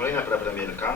Kolejna prepremierka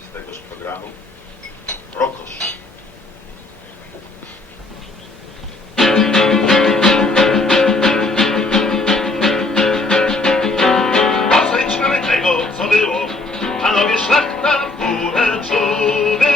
z tegoż programu. Rokosz. Dosyć mamy tego, co było. Panowie szlachta czuły,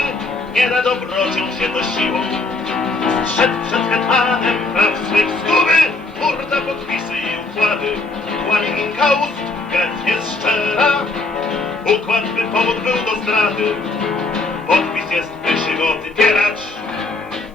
nie da dobrocią się to siłą. Strzedł przed hetmanem praw swych zguby, murda podpisy i układy. Kłani inkaust, do zdrady. Podpis jest, go wypierać.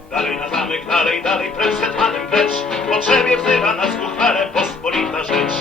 Dalej na zamek, dalej, dalej, precz z hetmanem, precz. Potrzebie wzywa nas ku chwale pospolita rzecz.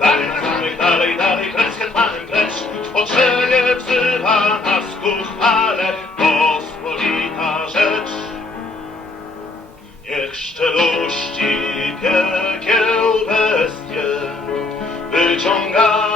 Dalej na zamek, dalej, dalej, precz z hetmanem, precz. Potrzebie wzywa nas ku chwale pospolita rzecz. Niech szczeluści piekieł bestie wyciągają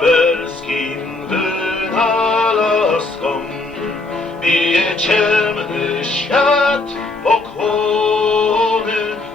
diabelskim wynalazkom bije ciemny świat pokłony,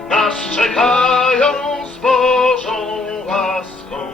nas czekają z Bożą łaską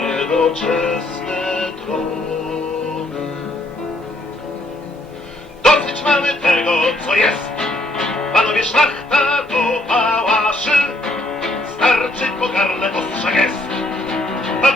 niedoczesne trony. Dosyć mamy tego, co jest, panowie szlachta do pałaszy, starczy pogardę ostrza jest. A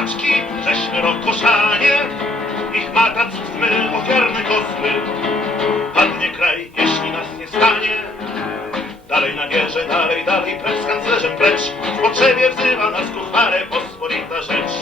Burzą płaczki, żeśmy rokoszanie, ich matactw my ofiarne kozły. Padnie kraj, jeśli nas nie stanie. Dalej na wieżę, dalej, dalej, precz z kanclerzem, precz. W potrzebie wzywa nas ku chwale pospolita rzecz.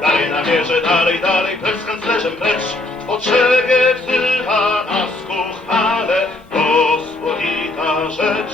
Dalej na wieżę, dalej, dalej, precz z kanclerzem, precz. W potrzebie wzywa nas ku chwale pospolita rzecz.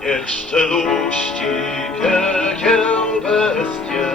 Niech szczeluści piekieł bestie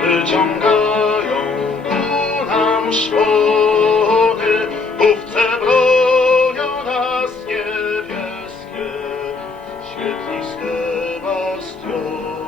wyciągają ku nam szpony, mówce bronią nas niebieskie, świetliste bastiony.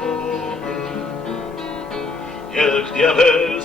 Niech diabelskim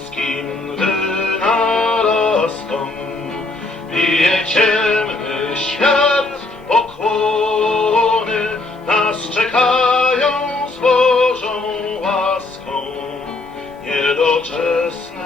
niedoczesne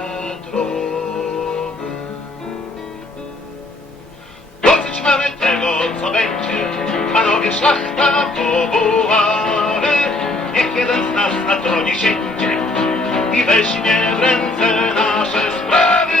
trony. Dosyć mamy tego, co będzie, panowie szlachta powołany. Niech jeden z nas na tronie siędzie i weźmie w ręce nasze sprawy.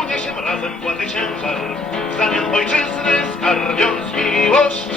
Uniesiem razem władzy ciężar, w zamian ojczyzny skarbiąc miłość.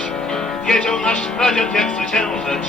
Wiedział nasz pradziad jak zwyciężać,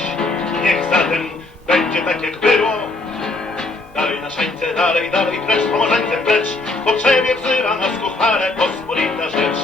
niech zatem będzie tak jak było. Dalej na szańce, dalej, dalej, precz, pomożańcem precz. Potrzebie wzywa nas ku chwale pospolita rzecz.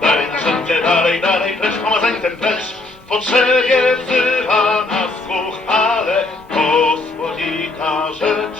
Dalej na szańce, dalej, dalej, precz, pomożańcem precz. Potrzebie wzywa nas ku chwale pospolita rzecz.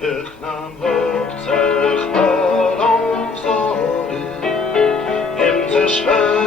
Niech nam obce chwalą wzory, Niemcy, Szwedy,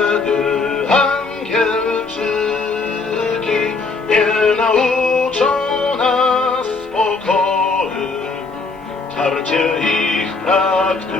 czarcie ich praktyki.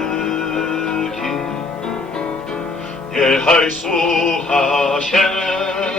Niechaj słucha się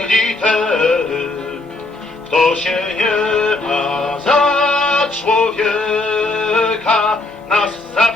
litery, kto się nie ma za człowieka, nas za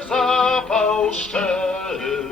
w zapał szczery,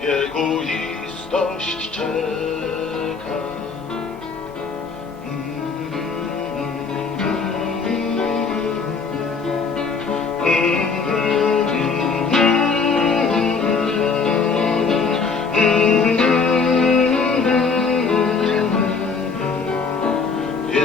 w egoistość czeka.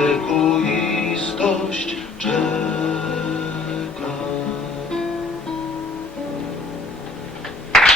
egoistość, czy